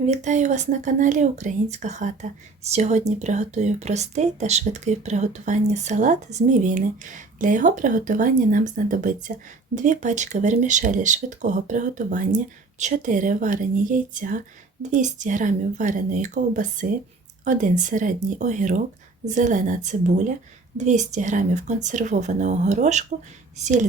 Вітаю вас на каналі Українська хата. Сьогодні приготую простий та швидкий в приготуванні салат з мівіни. Для його приготування нам знадобиться 2 пачки вермішелі швидкого приготування, 4 варені яйця, 200 г вареної ковбаси, 1 середній огірок, зелена цибуля, 200 г консервованого горошку, сіль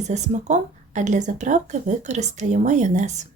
за смаком, а для заправки використаю майонез.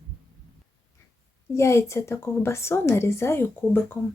Яйця та ковбасу нарізаю кубиком.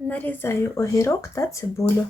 Нарізаю огірок та цибулю.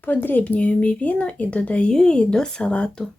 Подрібнюю мівіну і додаю її до салату.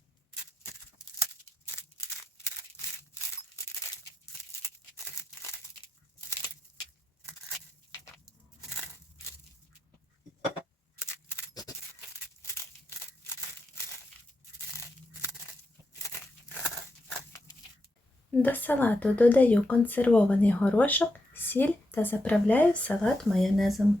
До салату додаю консервований горошок, сіль та заправляю салат майонезом.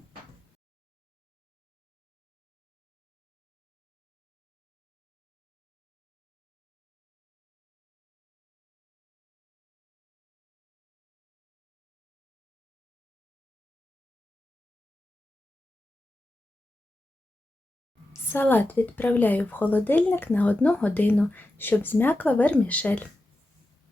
Салат відправляю в холодильник на 1 годину, щоб зм'якла вермішель.